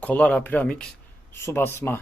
Kolara Pyramix su basma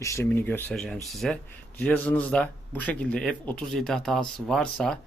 işlemini göstereceğim size. Cihazınızda bu şekilde F37 hatası varsa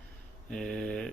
e,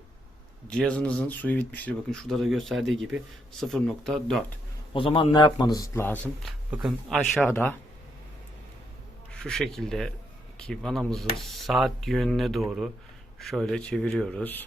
cihazınızın suyu bitmiştir. Bakın şurada da gösterdiği gibi 0.4. O zaman ne yapmanız lazım? Bakın aşağıda şu şekilde ki vanamızı saat yönüne doğru şöyle çeviriyoruz.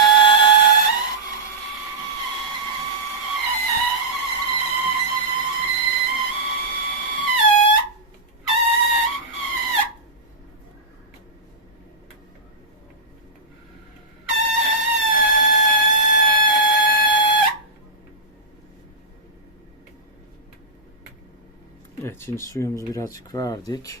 Evet şimdi suyumuzu birazcık verdik.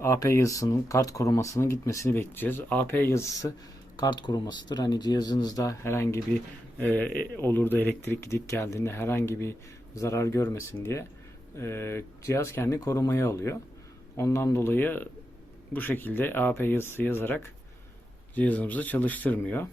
AP yazısının kart korumasının gitmesini bekleyeceğiz. AP yazısı kart korumasıdır. Hani cihazınızda herhangi bir e, olur da elektrik gidip geldiğinde herhangi bir zarar görmesin diye e, cihaz kendi korumaya alıyor. Ondan dolayı bu şekilde AP yazısı yazarak cihazımızı çalıştırmıyor.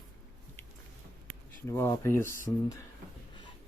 Şimdi bu AP yazısının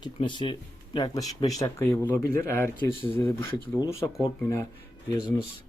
gitmesi yaklaşık 5 dakikayı bulabilir. Eğer ki sizde de bu şekilde olursa korkmayın ha, cihazımız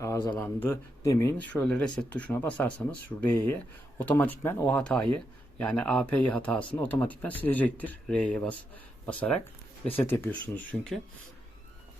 arızalandı demeyin. Şöyle reset tuşuna basarsanız şu R'ye otomatikmen o hatayı yani API hatasını otomatikmen silecektir. R'ye bas, basarak reset yapıyorsunuz çünkü.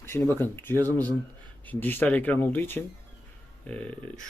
Şimdi bakın cihazımızın şimdi dijital ekran olduğu için e,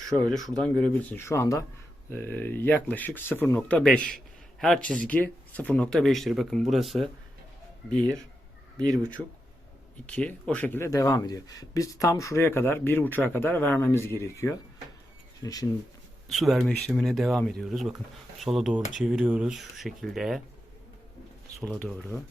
şöyle şuradan görebilirsiniz. Şu anda e, yaklaşık 0.5 her çizgi 0.5'tir. Bakın burası 1, 1.5, 2 o şekilde devam ediyor. Biz tam şuraya kadar 1.5'a kadar vermemiz gerekiyor. Şimdi, şimdi su verme işlemine devam ediyoruz. Bakın sola doğru çeviriyoruz şu şekilde. Sola doğru.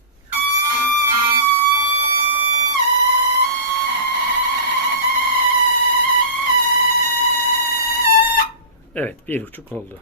Evet bir buçuk oldu.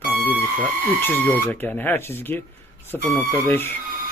Tam bir buçuğa. Üç çizgi olacak yani. Her çizgi 0.5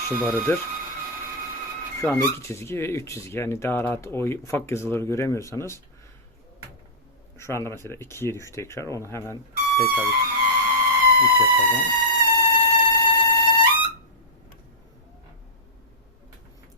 su barıdır. Şu anda iki çizgi ve üç çizgi. Yani daha rahat o ufak yazıları göremiyorsanız şu anda mesela 2'ye düştü tekrar. Onu hemen tekrar üç yapalım.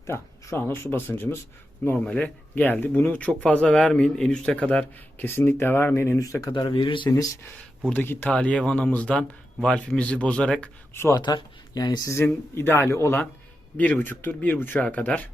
Tamam. Şu anda su basıncımız normale geldi. Bunu çok fazla vermeyin. En üste kadar kesinlikle vermeyin. En üste kadar verirseniz buradaki taliye vanamızdan valfimizi bozarak su atar. Yani sizin ideali olan bir buçuktur. Bir buçuğa kadar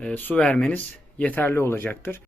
e, su vermeniz yeterli olacaktır.